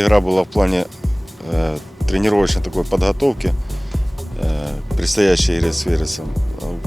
игра была в плане э, тренировочной такой подготовки э, предстоящей игре с Вересом.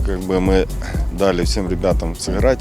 Как бы мы дали всем ребятам сыграть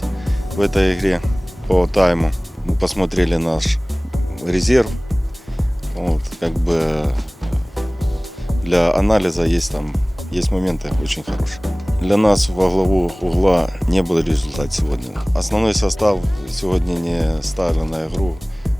в этой игре по тайму. Мы посмотрели наш резерв. Вот, как бы для анализа есть там есть моменты очень хорошие. Для нас во главу угла не был результат сегодня. Основной состав сегодня не ставили на игру.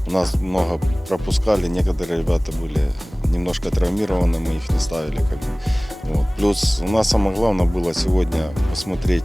У нас много пропускали, некоторые ребята были немножко травмированы, мы их не ставили. Как бы. вот. Плюс у нас самое главное было сегодня посмотреть,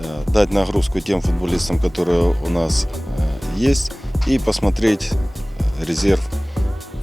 э, дать нагрузку тем футболистам, которые у нас э, есть, и посмотреть э, резерв,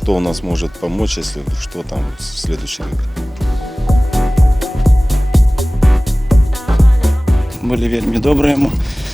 кто у нас может помочь, если что там в следующей игре. Были вельми добрые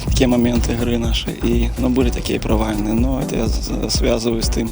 такі моменти гри наші, і ну, були такі провальні. Ну, це я зв'язую з тим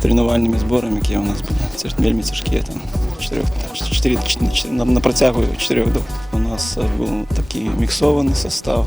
тренувальними зборами, які у нас були. Це ж вельми тяжкі. Там, чотирьох, чотири, чотири- на, на протягу чотирьох доб. У нас е, був такий міксований состав.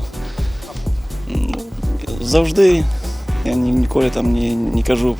Ну, завжди я ні, ніколи там не, не кажу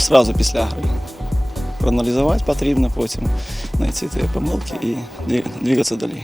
зразу після гри. Проаналізувати потрібно, потім знайти ті помилки і двигатися далі.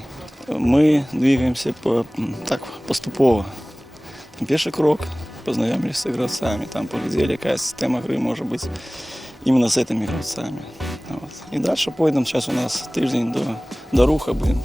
Ми двигаємося по, так, поступово. Там перший крок, познайомились з гравцями, там поглядели, яка система гри може бути іменно з цими гравцями. От. І далі пойдемо. Зараз у нас тиждень до, до руха, будемо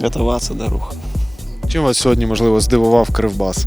готуватися до руха. Чим вас сьогодні, можливо, здивував Кривбас?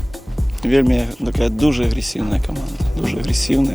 Вельми така дуже агресивна команда, дуже агресивна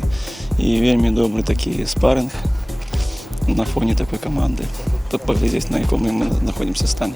і вельми добрий такий спаринг на фоні такої команди. Поглядіть, на якому ми знаходимося стані.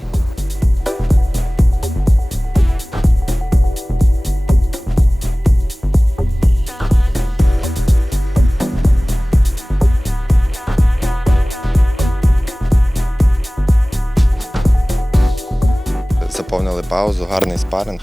Заповнили паузу, гарний спаринг.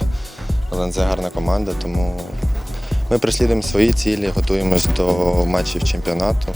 ЛНЗ гарна команда, тому ми переслідуємо свої цілі, готуємось до матчів чемпіонату.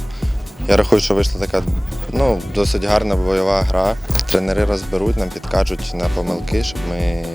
Я рахую, що вийшла така ну, досить гарна бойова гра. Тренери розберуть, нам підкажуть на помилки, щоб ми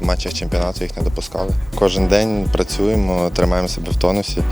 в матчах чемпіонату їх не допускали. Кожен день працюємо, тримаємо себе в тонусі.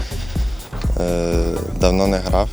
Е, Давно не грав,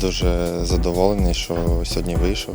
дуже задоволений, що сьогодні вийшов.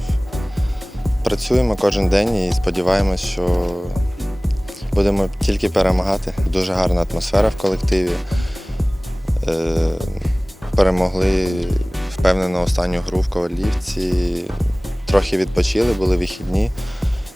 Працюємо кожен день і сподіваємось, що будемо тільки перемагати. Дуже гарна атмосфера в колективі. Е, Перемогли впевнено останню гру в Ковалівці. Трохи відпочили, були вихідні.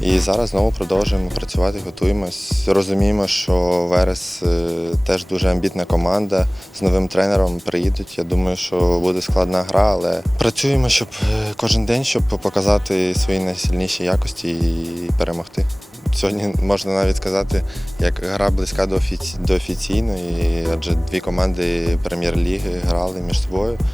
І зараз знову продовжуємо працювати, готуємось. Розуміємо, що Верес е, теж дуже амбітна команда. З новим тренером приїдуть. Я думаю, що буде складна гра, але працюємо, щоб е, кожен день, щоб показати свої найсильніші якості і перемогти. Сьогодні можна навіть сказати, як гра близька до, офіці... до офіційної, адже дві команди прем'єр-ліги грали між собою.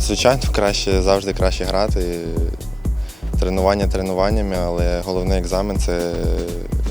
Звичайно, краще завжди краще грати. Тренування тренуваннями, але головний екзамен це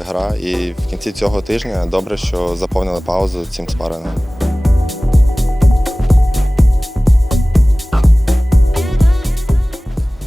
гра. І в кінці цього тижня добре, що заповнили паузу цим спарингом.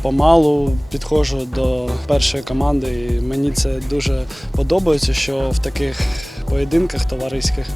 помалу підходжу до першої команди, і мені це дуже подобається, що в таких поєдинках товариських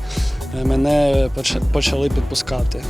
е, мене почали підпускати.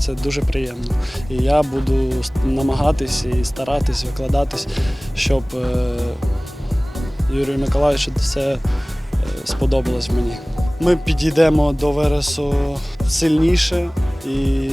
Це дуже приємно. І я буду намагатись і старатись викладатись, щоб е, Юрію Миколаївичу це е, сподобалось мені. Ми підійдемо до Вересу сильніше і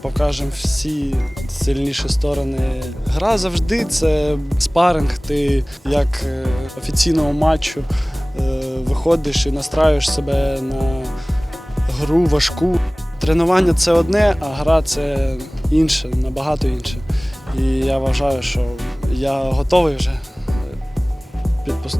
покажемо всі сильніші сторони. Гра завжди це спаринг. Ти як е, офіційного матчу виходиш і настраюєш себе на гру важку. Тренування це одне, а гра це інше, набагато інше. І я вважаю, що я готовий вже.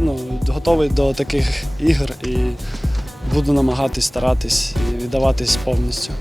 ну, готовий до таких ігор і буду намагатись старатись і віддаватись повністю.